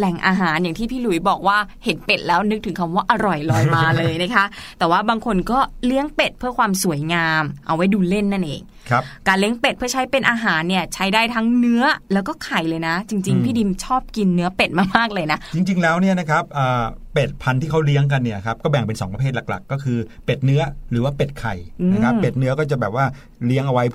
หล่งอาหารอย่างที่พี่หลุยบอกว่าเห็นเป็ดแล้วนึกถึงคำว่าอร่อยลอยมาเลยนะคะ แต่ว่าบางคนก็เลี้ยงเป็ดเพื่อความสวยงาม เอาไว้ดูเล่นนั่นเองครับการเลี้ยงเป็ดเพื่อใช้เป็นอาหารเนี่ยใช้ได้ทั้งเนื้อแล้วก็ไข่เลยนะ จริงอืมๆพี่ดิมชอบกินเนื้อเป็ดมากๆเลยนะ จริง ๆแล้วเนี่ยนะครับอ่า เป็ดพันธุ์ที่เขาเลี้ยงกันเนี่ยครับก็แบ่งเป็น 2 ประเภทหลักๆ ก็คือเป็ดเนื้อหรือว่าเป็ดไข่นะครับอืมเป็ดเนื้อก็จะแบบว่าเลี้ยงเอาไว้เ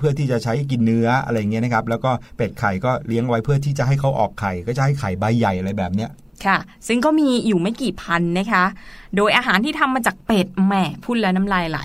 พื่อที่จะใช้กินเนื้ออะไรอย่างเงี้ยนะครับแล้วก็เป็ดไข่ก็เลี้ยงเอาไว้เพื่อที่จะให้เขาออกไข่ ก็จะให้ไข่ใบใหญ่อะไรแบบเนี้ยค่ะ ซึ่งก็มีอยู่ไม่กี่พันนะคะ โดยอาหารที่ทำมาจากเป็ดแหมพูดแล้วน้ำลายไหล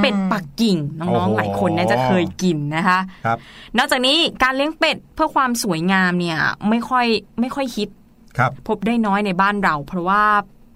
เป็ดปักกิ่งโอ้น้องโหๆหลายคนน่าจะเคยกินนะคะครับนอกจากนี้การเลี้ยงเป็ดเพื่อความสวยงามเนี่ยไม่ค่อยไม่ค่อยฮิตครับพบได้น้อยในบ้านเรา เพราะว่า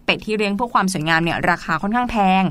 เป็ดที่เลี้ยงเพื่อความสวยงามเนี่ยราคาค่อนข้างแพง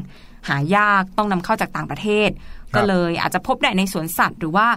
หายากต้องนำเข้าจากต่างประเทศครับก็เลยอาจจะพบได้ในสวนสัตว์ หรือว่า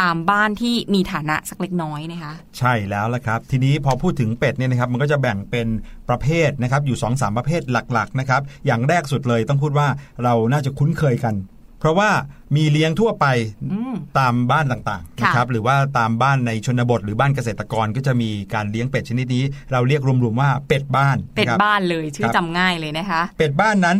ตามบ้านที่มีฐานะสักเล็กน้อยนะคะใช่แล้วละครับ ทีนี้พอพูดถึงเป็ดเนี่ยนะครับมันก็จะแบ่งเป็นประเภทนะครับอยู่2อสประเภทหลักๆนะครับอย่างแรกสุดเลยต้องพูดว่าเราน่าจะคุ้นเคยกัน เพราะว่า มีเลี้ยงทั่วไปอืมตามบ้านต่างๆค่ะนะครับหรือว่าตามบ้านในชนบท หรือบ้านเกษตรกรก็จะมีการเลี้ยงเป็ดชนิดนี้ เราเรียกรวมๆว่าเป็ดบ้านเป็ดะครับบ้านเลยชื่คอรับจำง่ายเลยนะคะ เป็ดบ้านนั้น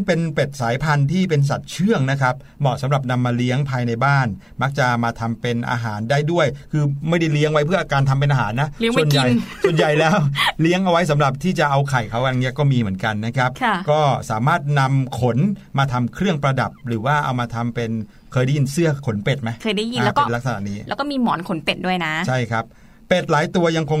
เป็นเป็ดสายพันธุ์ที่เป็นสัตว์เชื่องนะครับ เหมาะสำหรับนำมาเลี้ยงภายในบ้าน มักจะมาทำเป็นอาหารได้ด้วย คือไม่ได้เลี้ยงไว้เพื่อการทำเป็นอาหารนะเลี้ยงไว้ส่วนใหญ่กินส่วนใหญ่แล้ว เลี้ยงเอาไว้สำหรับที่จะเอาไข่เขาอันเนี้ยก็มีเหมือนกันนะครับค่ะก็สามารถนำขนมาทำเครื่องประดับ หรือว่าเอามาทำเป็น เคยได้ยินเสื้อขนเป็ดไหมเคยได้ยินอ่าแล้วก็เป็นลักษณะนี้ แล้วก็มีหมอนขนเป็ดด้วยนะ ใช่ครับเป็ดหลายตัวยังคง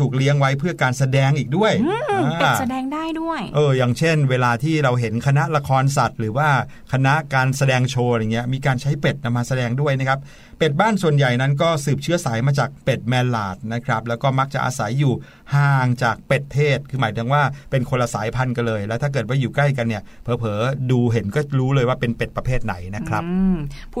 ถูกเลี้ยงไว้เพื่อการแสดงอีกด้วยอืมเป็ดอ่าแสดงได้ด้วย เออ อย่างเช่น เวลาที่เราเห็นคณะละครสัตว์ หรือว่าคณะการแสดงโชว์อะไรเงี้ย มีการใช้เป็ดนำมาแสดงด้วยนะครับ เป็ดบ้านส่วนใหญ่นั้นก็สืบเชื้อสายมาจากเป็ดแมลาดนะครับแล้วก็มักจะอาศัยอยู่ห่างจากเป็ดเทศ คือหมายถึงว่าเป็นคนละสายพันธุ์กันเลย แล้วถ้าเกิดว่าอยู่ใกล้กันเนี่ยเผลอๆดูเห็นก็รู้เลยว่าเป็นเป็ดประเภทไหนนะครับอืมพู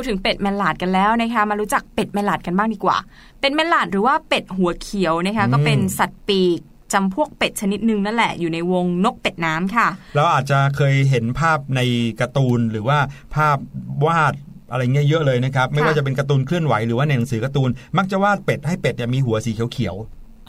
ดถึงเป็ดแมลาดกันแล้วนะคะมารู้จักเป็ดแมลาดกันบ้างดีกว่า เป็ดแมลาดหรือว่าเป็ดหัวเขียวนะคะอืมก็เป็นสัตว์ปีกจำพวกเป็ดชนิดหนึ่งนั่นแหละอยู่ในวงนกเป็ดน้ำค่ะ เราอาจจะเคยเห็นภาพในการ์ตูนหรือว่าภาพวาด อะไรเงี้ยเยอะเลยนะครับไม่ว่าจะเป็นการ์ตูนเคลื่อนไหวหรือว่าในหนังสือการ์ตูนมักจะวาดเป็ดให้เป็ดเนี่ยมีหัวสีเขียว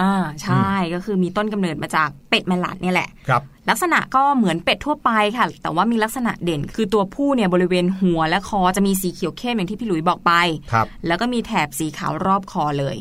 อ่าใช่ก็คือมีต้นกำเนิดมาจากเป็ดแมลาดเนี่ยแหละๆครับลักษณะก็เหมือนเป็ดทั่วไปค่ะ แต่ว่ามีลักษณะเด่น คือตัวผู้เนี่ยบริเวณหัวและคอจะมีสีเขียวเข้มอย่างที่พี่หลุยบอกไปครับแล้วก็มีแถบสีขาวรอบคอเลย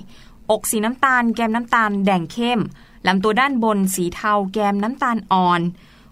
อกสีน้ำตาล แกมน้ำตาล แดงเข้มลำตัวด้านบนสีเทาแกมน้ำตาลอ่อน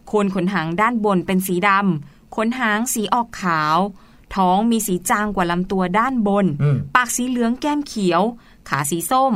โคนขนหางด้านบนเป็นสีดำขนหางสีออกขาว ท้องมีสีจางกว่าลำตัวด้านบนอืมปากสีเหลืองแก้มเขียว ขาสีส้ม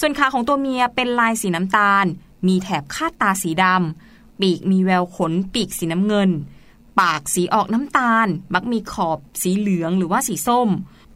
ส่วนขาของตัวเมียเป็นลายสีน้ำตาล มีแถบคาดตาสีดำ ปีกมีแววขนปีกสีน้ำเงิน ปากสีออกน้ำตาล มักมีขอบสีเหลืองหรือว่าสีส้ม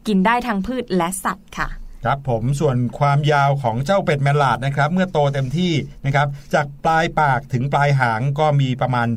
กินได้ทั้งพืชและสัตว์ค่ะครับผมส่วนความยาวของเจ้าเป็ด mallard นะครับ เมื่อโตเต็มที่นะครับ จากปลายปากถึงปลายหางก็มีประมาณ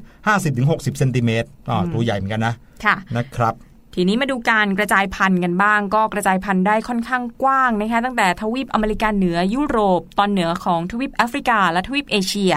50-60เซนติเมตรอ๋อตัวใหญ่เหมือนกันนะค่ะนะครับ ทีนี้มาดูการกระจายพันธุ์กันบ้าง ก็กระจายพันธุ์ได้ค่อนข้างกว้างนะคะตั้งแต่ทวีปอเมริกาเหนือยุโรป ตอนเหนือของทวีปแอฟริกา และทวีปเอเชีย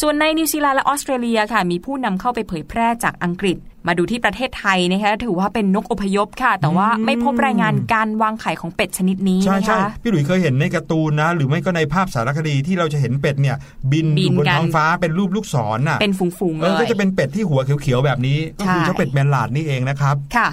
ส่วนในนิวซีแลนด์และออสเตรเลียค่ะมีผู้นำเข้าไปเผยแพร่จากอังกฤษ มาดูที่ประเทศไทยนะคะถือว่าเป็นนกอพยพค่ะ แต่ว่าไม่พบรายงานการวางไข่ของเป็ดชนิดนี้ใช่นะใช่คะพี่หลุยส์เคยเห็นในการ์ตูนนะ หรือไม่ก็ในภาพสารคดีที่เราจะเห็นเป็ดเนี่ย บินบิอนยู่บนกันท้องฟ้าเป็นรูปลูกศรน่ะเป็นฝูงๆเอเลอยก็จะเป็นเป็ดที่หัวเขียวๆแบบนี้ ก็คือใช่เจ้าเป็ดแมลาดนี่เองนะครับค่ะ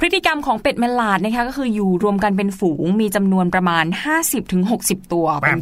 พฤติกรรมของเป็ดแมลาดนะคะก็คืออยู่รวมกันเป็นฝูงมีจำนวนประมาณ 50-60 ตัวเป็น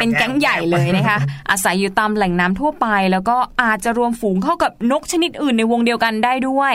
เป็นแก๊งใหญ่เลยนะคะอาศัยอยู่ตามแหล่งน้ำทั่วไป แล้วก็อาจจะรวมฝูงเข้ากับนกชนิดอื่นในวงเดียวกันได้ด้วย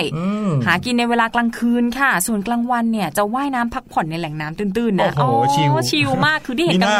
หากินในเวลากลางคืนค่ะ ส่วนกลางวันเนี่ยจะว่ายน้ำพักผ่อนในแหล่งน้ำตื้นๆนะโอ้โหชิลมากคือที่เห็นกัน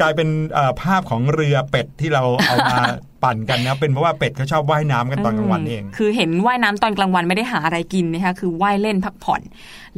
กลายเป็นเอ่อภาพของเรือเป็ดที่เราเอามาปั่นกันนะเป็นเพราะว่าเป็ดเขาชอบว่ายน้ำกันตอนกลางวันเอง คือเห็นว่ายน้ำตอนกลางวันไม่ได้หาอะไรกินนะคะคือว่ายเล่นพักผ่อน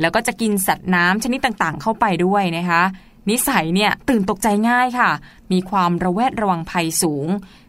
แล้วก็จะกินสัตว์น้ำชนิดต่างๆ เข้าไปด้วยนะคะ นิสัยเนี่ยตื่นตกใจง่ายค่ะ มีความระแวดระวังภัยสูง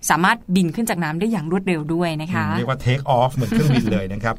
สามารถบินขึ้นจากน้ำได้อย่างรวดเร็วด้วยนะคะเรียกว่า take off เหมือนเครื่องบินเลยนะครับ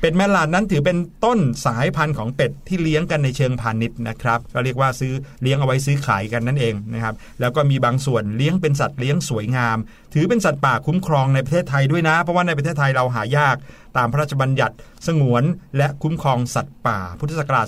เป็ดแม่ลานนั้นถือเป็นต้นสายพันธุ์ของเป็ดที่เลี้ยงกันในเชิงพาณิชย์นะครับก็เรียกว่าซื้อเลี้ยงเอาไว้ซื้อขายกันนั่นเองนะครับแล้วก็มีบางส่วนเลี้ยงเป็นสัตว์เลี้ยงสวยงามถือเป็นสัตว์ป่าคุ้มครองในประเทศไทยด้วยนะ เพราะว่าในประเทศไทยเราหายากตามพระราชบัญญัติสงวนและคุ้มครองสัตว์ป่า พุทธศักราช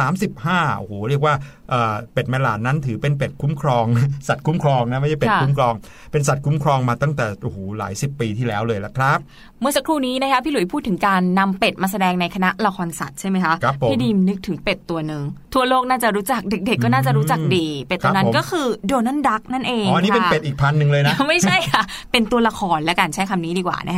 2535 โอ้โห เรียกว่าเอ่อเป็ดแมลานนั้นถือเป็นเป็ดคุ้มครอง สัตว์คุ้มครองนะไม่ใช่เป็ดค่ะคุ้มครอง เป็นสัตว์คุ้มครองมาตั้งแต่โอ้โหหลายสิบปีที่แล้วเลยละครับ เมื่อสักครู่นี้นะคะพี่หลุยพูดถึงการนำเป็ดมาแสดงในคณะละครสัตว์ใช่ไหมคะครับผมพี่ดีมนึกถึงเป็ดตัวหนึ่งทั่วโลกน่าจะรู้จักเด็ก ๆ ก็น่าจะรู้จักดี เป็ดตัวนั้ครับผมนก็คือโดนัลดักนั่นเองอ๋อนี่เป็นค่ะเป็ดอีกพันหนึ่งเลยนะไม่ใช่ค่ะเป็นตัวละครแล้วกันใช้คำนี้ดีกว่านะ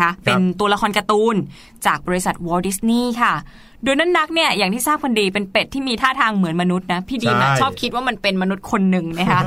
คะเป็นตัวละครการ์ตูนจากบริษัทวอลดิสนีย์ค่ะ โดยนั้นนักเนี่ยอย่างที่ทราบกันดีเป็นเป็ดที่มีท่าทางเหมือนมนุษย์นะพี่ดีมอะใช่ชอบคิดว่ามันเป็นมนุษย์คนหนึ่งนะคะ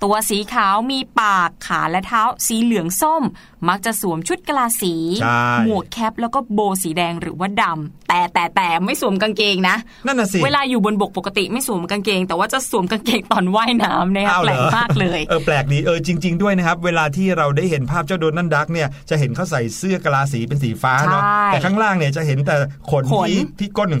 ตัวสีขาวมีปากขาและเท้าสีเหลืองส้ม มักจะสวมชุดกะลาสีใช่หมวกแคปแล้วก็โบว์สีแดงหรือว่าดำแต่แต่แต่ไม่สวมกางเกงนะนั่นน่ะสิเวลาอยู่บนบกปกติไม่สวมกางเกง แต่ว่าจะสวมกางเกงตอนว่ายน้ำนะคะอ้าวแปเหลรกอมากเลยเออแปลกดีเออจริง ๆด้วยนะครับเวลาที่เราได้เห็นภาพเจ้าโดนัลด์ดักเนี่ยจะเห็นเขาใส่เสื้อกะลาสีเป็นสีฟ้าเนาะใช่แต่ข้างล่างเนี่ยจะเห็นแต่ขนขนที่ที่ก้นของ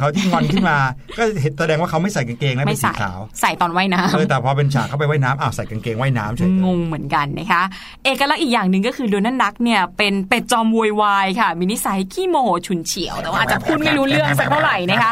เขาที่งอนขึ้นมา ก็เห็นแสดงว่าเขาไม่ใส่กางเกงนะไม่เป็นสีใส่ขาว ใส่ตอนว่ายน้ำเออแต่พอเป็นฉากเข้าไปว่ายน้ำอ้าวใส่กางเกงว่ายน้ำเฉยเลยงงเหมือนกันนะคะ เอกลักษณ์อีกอย่างหนึ่งก็คือโดนัลด์ดักเนี่ยเป็นเป็ดจอมโวยวายค่ะมีนิสัยขี้โมโหฉุนเฉียวแต่ว่าอาจจะพูดไม่รู้เรื่องสักเท่าไหร่นะคะ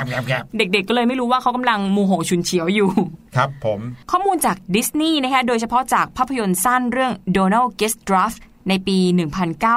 เด็กๆก็เลยไม่รู้ว่าเขากำลังโมโหฉุนเฉียวอยู่ครับผมข้อมูลจากดิสนีย์นะคะโดยเฉพาะจากภาพยนตร์สั้นเรื่อง Donald Gets Draft ในปี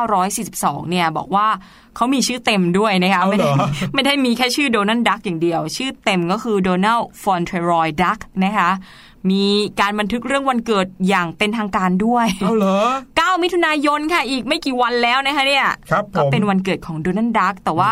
1942 เนี่ยบอกว่าเขามีชื่อเต็มด้วยนะคะเอาไม่เหรได้อไม่ได้มีแค่ชื่อโดนัลด์ดักอย่างเดียว ชื่อเต็มก็คือโดนัลด์ฟอนเทรอยดักนะคะมีการบันทึกเรื่องวันเกิดอย่างเป็นทางการด้วยเอาเหรอ 9 มิถุนายนค่ะ อีกไม่กี่วันแล้วนะคะเนี่ย ครับผมก็เป็นวันเกิดของโดนัลด์ดักแต่ว่า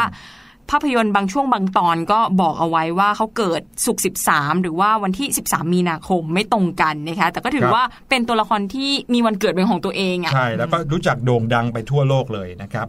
ภาพยนตร์บางช่วงบางตอนก็บอกเอาไว้ว่าเขาเกิดสุกร์13 หรือว่าวันที่ 13 มีนาคมไม่ตรงกันนะคะแต่ก็ถือว่าเป็นตัวละครที่มีวันเกิดเป็นของตัวเองอะใช่แล้วก็รู้จักโด่งดังไปทั่วโลกเลยนะครับ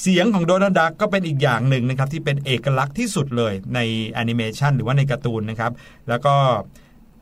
เสียงของโดนัลด์ดักก็เป็นอีกอย่างหนึ่งนะครับที่เป็นเอกลักษณ์ที่สุดเลยในแอนิเมชันหรือว่าในการ์ตูนนะครับแล้วก็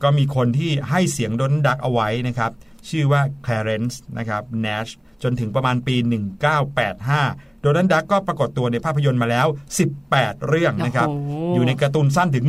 ก็มีคนที่ให้เสียงโดนัลด์ดักเอาไว้นะครับชื่อว่า Clarence นะครับ Nash จนถึงประมาณปี 1985 โดนัลด์ดักก็ปรากฏตัวในภาพยนตร์มาแล้ว 18 เรื่องนะครับโอ้โหอยู่ในการ์ตูนสั้นถึง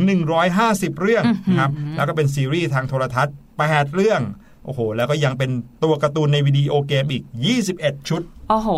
150 เรื่องนะครับ แล้วก็เป็นซีรีส์ทางโทรทัศน์8เรื่อง โอ้โห แล้วก็ยังเป็นตัวการ์ตูนในวิดีโอเกมอีก 21 ชุด โอ้โห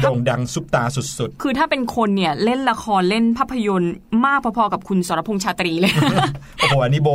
ถ้าโด่งดังซุปตาสุดคือถ้าเป็นคนเนี่ยเล่นละครเล่นภาพยนตร์มากพอๆกับคุณสรพงษ์ชาตรีเลยๆโอ้โห อันนี้โบ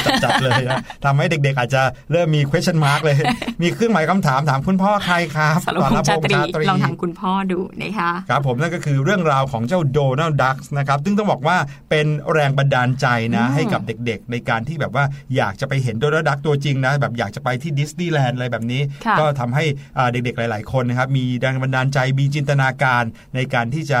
จัดๆเลยนะทำให้เด็กๆ อาจจะเริ่มมี question mark เลย มีเครื่องหมายคำถามถามคุณพ่อใครครับสรพงษ์ชาตรีสพงษ์ลองถามคุณพ่อดูนะคะครับผมนั่นก็คือเรื่องราวของเจ้าโดนัลด์ดักนะครับ ซึ่งต้องบอกว่าเป็นแรงบันดาลใจนะอืมให้กับเด็กๆ ในการที่แบบว่าอยากจะไปเห็นโดนัลด์ดักตัวจริงนะแบบอยากจะไปที่ดิสนีย์แลนด์อะไรแบบนี้ค่ะก็ทำให้อ่าเด็กๆหลาย ๆคนนะครับมีแรงบันดาลใจมีจินตนาการในการที่จะ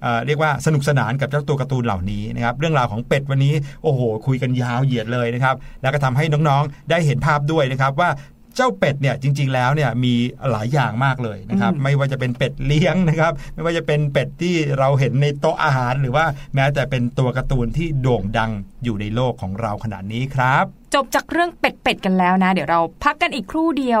เอ่อเรียกว่าสนุกสนานกับเจ้าตัวการ์ตูนเหล่านี้นะครับเรื่องราวของเป็ดวันนี้โอ้โห คุยกันยาวเหยียดเลยนะครับแล้วก็ทำให้น้องๆได้เห็นภาพด้วยนะครับว่าเจ้าเป็ดเนี่ยจริงๆแล้วเนี่ยมีหลายอย่างมากเลยนะครับอืมไม่ว่าจะเป็นเป็ดเลี้ยงนะครับไม่ว่าจะเป็นเป็ดที่เราเห็นในโต๊ะอาหาร หรือว่าแม้แต่เป็นตัวการ์ตูนที่โด่งดังอยู่ในโลกของเราขนาดนี้ครับ จบจากเรื่องเป็ดๆกันแล้วนะ เดี๋ยวเราพักกันอีกครู่เดียว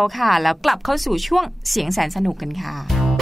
ค่ะ แล้วกลับเข้าสู่ช่วงเสียงแสนสนุกกันค่ะ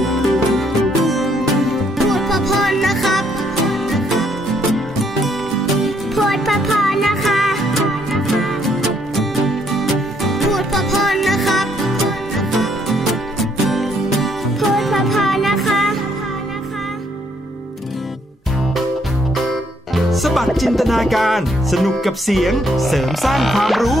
กกับเสียงเสริมสร้างความรู้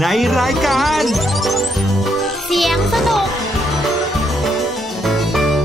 ในรายการ เสียงสนุก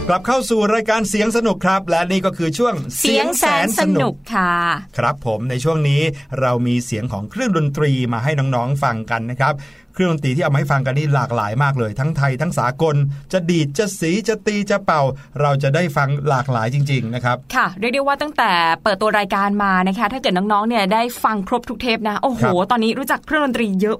กลับเข้าสู่รายการเสียงสนุกครับ และนี่ก็คือช่วงเสียงแสนสนุกค่ะ ครับผมในช่วงนี้เรามีเสียงของเครื่องดนตรีมาให้น้องๆฟังกันนะครับเค รื่องดนตรีที่เอามาให้ฟังกันนี่หลากหลายมากเลย ทั้งไทยทั้งสากล จะดีดจะสีจะตีจะเป่า เราจะได้ฟังหลากหลายจริง ๆ นะครับ ค่ะ เรียกได้ว่าตั้งแต่เปิดตัวรายการมานะคะ ถ้าเกิดน้องๆเนี่ยได้ฟังครบทุกเทปนะโอ้โหครับตอนนี้รู้จักเครื่องดนตรีเยอะ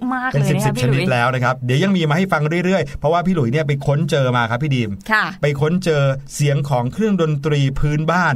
มากเป็นเลยสิบนะสิคะบชพี่หนิลุดยแล้วนะครับเดี๋ยวยังมีมาให้ฟังเรื่อยๆ เพราะว่าพี่หลุยเนี่ยไปค้นเจอมาครับพี่ดีมค่ะไปค้นเจอเสียงของเครื่องดนตรีพื้นบ้าน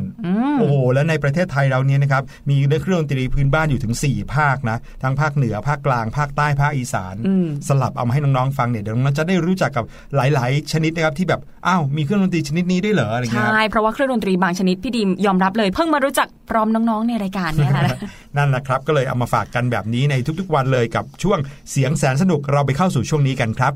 โอ้โหแล้วในประเทศไทยเราเนี่ยนะครับมีเครื่องดนตรีพื้นบ้านอยู่ถึง 4 ภาคนะทั้งภาคเหนือภาคกลางภาคใต้ภาคอีสานอืมสลับเอามาให้น้องๆฟังเนี่ยเดี๋ยวน้องๆจะได้รู้จักกับหลาย ๆ ชนิดนะครับที่แบบอ้าวมีเครื่องดนตรีชนิดนี้ด้วยเหรออะไรเงี้ยใช่เพราะว่าเครื่องดนตรีบางชนิดพี่ดิมยอมรับเลยเพิ่งมารู้จักพร้อมน้องๆในรายการเนี่ยแหละนั่นแหละครับก็เลยเอามาฝากกันแบบนี้ในทุกๆวันเลยกับช่วงเสียงแสนสนุกเราไปเข้าสู่ช่วงนี้กันครับ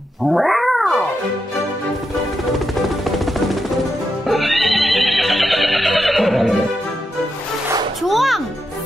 ช่วง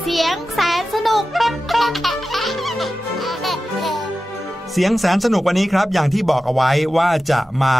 เสียงแส เสียงแสนสนุกวันนี้ครับ อย่างที่บอกเอาไว้ว่าจะมา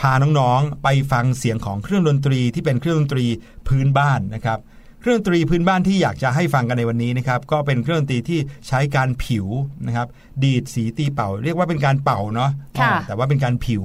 พาน้องๆ ไปฟังเสียงของเครื่องดนตรีที่เป็นเครื่องดนตรีพื้นบ้านนะครับเครื่องดนตรีพื้นบ้านที่อยากจะให้ฟังกันในวันนี้นะครับก็เป็นเครื่องดนตรีที่ใช้การผิวนะครับดีดสีตีเป่า เรียกว่าเป็นการเป่าเนาะค่ะอ่าแต่ว่าเป็นการผิว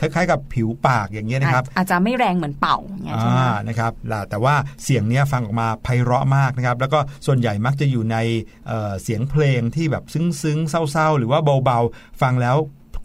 คล้ายๆ กับผิวปากอย่างเงี้ยนะครับ อาจจะไม่แรงเหมือนเป่าอย่างเงี้ยใช่ไหมอ่านะครับล่ะแต่ว่าเสียงเนี้ยฟังออกมาไพเราะมากนะครับ แล้วก็ส่วนใหญ่มักจะอยู่ในเอ่อเสียงเพลงที่แบบซึ้งๆเศร้าๆ หรือว่าเบาๆ ฟังแล้ว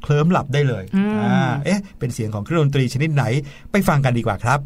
เคลิ้มหลับได้เลยอืมอ่าเอ๊ะ เป็นเสียงของเครื่องดนตรีชนิดไหน ไปฟังกันดีกว่าครับ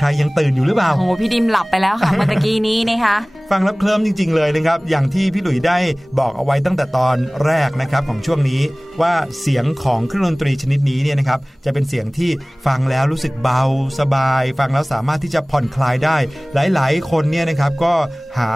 ใครยังตื่นอยู่หรือเปล่าโอ้โหพี่ดิมหลับไปแล้วค่ะเมื่อตะกี้นี้นะคะฟังแล้วเคลิ้มจริง ๆ เลยนะครับ อย่างที่พี่หลุยได้บอกเอาไว้ตั้งแต่ตอนแรกนะครับของช่วงนี้ว่าเสียงของเครื่องดนตรีชนิดนี้เนี่ยนะครับจะเป็นเสียงที่ฟังแล้วรู้สึกเบาสบาย ฟังแล้วสามารถที่จะผ่อนคลายได้ หลาย ๆ คนเนี่ยนะครับก็หา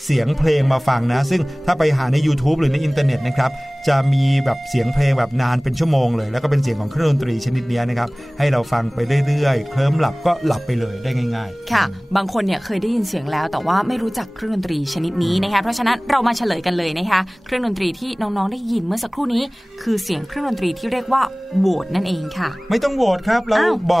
เสียงเพลงมาฟังนะ ซึ่งถ้าไปหาใน YouTube หรือในอินเทอร์เน็ตนะครับ จะมีแบบเสียงเพลงแบบนานเป็นชั่วโมงเลย แล้วก็เป็นเสียงของเครื่องดนตรีชนิดเนี้ยนะครับให้เราฟังไปเรื่อยๆ เคลิ้มหลับก็หลับไปเลยได้ง่าย ๆ ค่ะ บางคนเนี่ยเคยได้ยินเสียงแล้ว แต่ว่าไม่รู้จักเครื่องดนตรีชนิดนี้นะคะเพราะฉะนั้นเรามาเฉลยกันเลยนะคะเครื่องดนตรีที่น้องๆได้ยินเมื่อสักครู่นี้ คือเสียงเครื่องดนตรีที่เรียกว่าโหวตนั่นเองค่ะ ไม่ต้องโหวตครับเราอ้าวบอ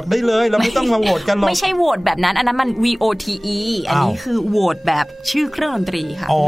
กได้เลยเราไม่ต้องมาโหวตกันหรอกไม่ใช่โหวตแบบนั้นอันนั้นมัน V O T E อันนี้อ้าวคือโหวตแบบชื่อเครื่องดนตรีค่ะอ๋อ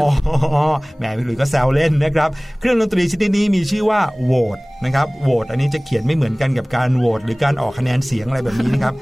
แหมพี่หลุยก็แซวเล่นนะครับเครื่องดนตรีชนิดนี้มีชื่อว่าโหวตนะครับโหวตอันนี้จะเขียนไม่เหมือนกันกับการโหวตหรือการออกคะแนนเสียงอะไรแบบนี้นะครับ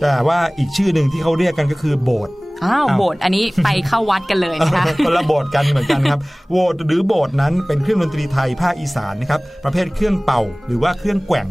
แต่ว่าอีกชื่อหนึ่งที่เขาเรียกกันก็คือโบส อ้าวอ้าวโบสถ์อันนี้ไปเข้าวัดกันเลยนะคะคนละโบสกันเหมือนกันครับโหวตหรือโบสนั้นเป็นเครื่องดนตรีไทยภาคอีสานนะครับประเภทเครื่องเป่าหรือว่าเครื่องแกว่ง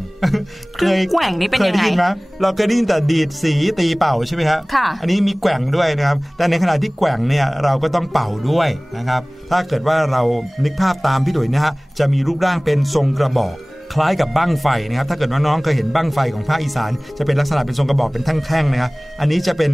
เครื่องแกว่งนี่เป็นเคยยังได้ไงยินไหมเราเคยได้ยินแต่ดีดสีตีเป่าใช่ไหมฮะค่ะอันนี้มีแกว่งด้วยนะครับแต่ในขณะที่แกว่งเนี่ยเราก็ต้องเป่าด้วยนะครับถ้าเกิดว่าเรานึกภาพตามพี่ดุยนะฮะจะมีรูปร่างเป็นทรงกระบอก คล้ายกับบั้งไฟนะครับถ้าเกิดว่าน้องเคยเห็นบั้งไฟของภาคอีสาน จะเป็นลักษณะเป็นทรงกระบอกเป็นแท่งๆนะครับอันนี้จะเป็น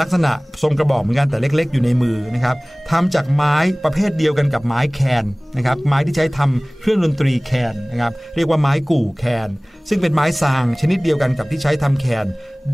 ลักษณะทรงกระบอกเหมือนกันแต่เล็ก ๆ อยู่ในมือนะครับทำจากไม้ประเภทเดียวกันกับไม้แคนนะครับไม้ที่ใช้ทำเครื่องดนตรีแคนนะครับเรียกว่าไม้กู่แคน ซึ่งเป็นไม้ซางชนิดเดียวกันกับที่ใช้ทำแคน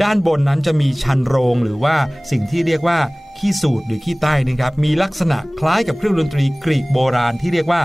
ด้านบนนั้นจะมีชันโรงหรือว่าสิ่งที่เรียกว่าขี้สูดหรือขี้ใต้นะครับมีลักษณะคล้ายกับเครื่องดนตรีกรีกโบราณที่เรียกว่า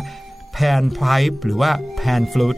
แพนไพป์หรือว่าแพนฟลูต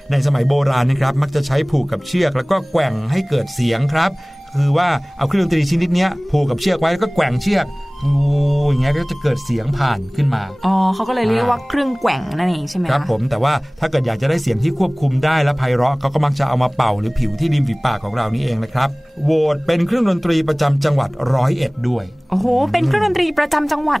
ในสมัยโบราณนะครับมักจะใช้ผูกกับเชือก แล้วก็แกว่งให้เกิดเสียงครับ คือว่าเอาเครื่องดนตรีชนิดเนี้ผูกกับเชือกไว้แล้วก็แกว่งเชือก งูอย่างเงี้ยก็จะเกิดเสียงผ่านขึ้นมา อ๋อเขาก็เลยเรียกว่าเครื่องแกว่งนั่นเองใช่ไหมครับผมแต่ว่าถ้าเกิดอยากจะได้เสียงที่ควบคุมได้และไพเราะเขาก็มักจะเอามาเป่าหรือผิวที่ริมฝีปากของเรานี่เองนะครับโวตเป็นเครื่องดนตรีประจำจังหวัดร้อยเอ็ดด้วยโอ้โหเป็นเครื่องดนตรีประจำจังหวัด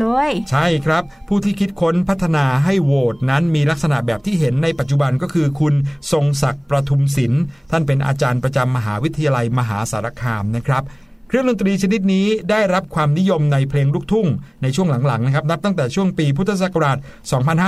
เลย ใช่ครับ ผู้ที่คิดค้นพัฒนาให้โวตนั้นมีลักษณะแบบที่เห็นในปัจจุบันก็คือคุณทรงศักดิ์ประทุมศิลป์ท่านเป็นอาจารย์ประจำมหาวิทยาลัยมหาสารคามนะครับ เครื่องดนตรีชนิดนี้ได้รับความนิยมในเพลงลูกทุ่ง ในช่วงหลังๆนะครับนับตั้งแต่ช่วงปีพุทธศักราช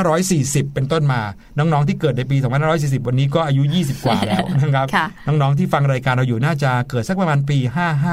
2540 เป็นต้นมา น้องๆที่เกิดในปี 2540 วันนี้ก็อายุ 20 กว่าแล้วนะครับน้องๆที่ฟังรายการเราอยู่น่าจะเกิดสักประมาณปี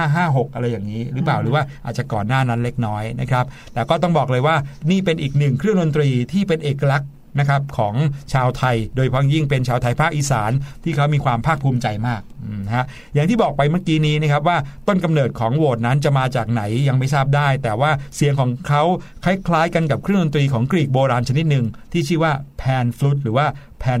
5556 อะไรอย่างนี้ หรือเปล่าหรือว่าอาจจะก่อนหน้านั้นเล็กน้อยนะครับแต่ก็ต้องบอกเลยว่านี่เป็นอีกหนึ่งเครื่องดนตรีที่เป็นเอกลักษณ์ นะครับของชาวไทย โดยพ้องยิ่งเป็นชาวไทยภาคอีสาน ที่เขามีความภาคภูมิใจมากนะฮะอย่างที่บอกไปเมื่อกี้นี้นะครับว่าต้นกำเนิดของโหวตนั้นจะมาจากไหนยังไม่ทราบได้ แต่ว่าเสียงของเขาคล้ายๆกันกับเครื่องดนตรีของกรีกโบราณชนิดหนึ่งที่ชื่อว่าแพนฟลุตหรือว่าแพน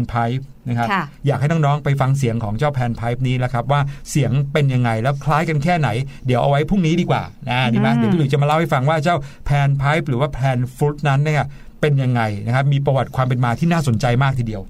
ไพป์นะครับอยากให้น้องๆไปฟังเสียงของเจ้าแพนไพป์นี้แล้วครับว่าเสียงเป็นยังไงแล้วคล้ายกันแค่ไหน เดี๋ยวเอาไว้พรุ่งนี้ดีกว่านะดีไหมเดี๋ยวพี่หลุยจะมาเล่าให้ฟังว่าเจ้าแพนไพป์หรือว่าแพนฟลุตนั้นเนี่ยเป็นยังไงนะครับมีประวัติความเป็นมาที่น่าสนใจมากทีเดียว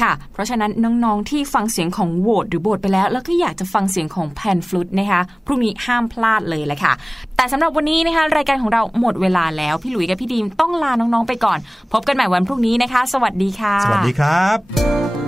ค่ะ เพราะฉะนั้นน้องๆ ที่ฟังเสียงของโหวตหรือโหวตไปแล้ว แล้วก็อยากจะฟังเสียงของแผ่นฟลุตนะคะพรุ่งนี้ห้ามพลาดเลยเลยค่ะ แต่สำหรับวันนี้นะคะรายการของเราหมดเวลาแล้ว พี่หลุยกับพี่ดีมต้องลาน้องๆไปก่อน พบกันใหม่วันพรุ่งนี้นะคะ สวัสดีค่ะ สวัสดีครับ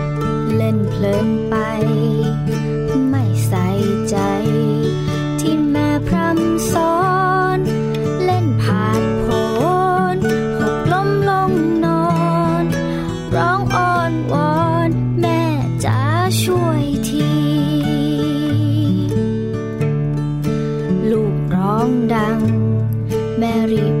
ดี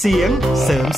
เสียงเสริม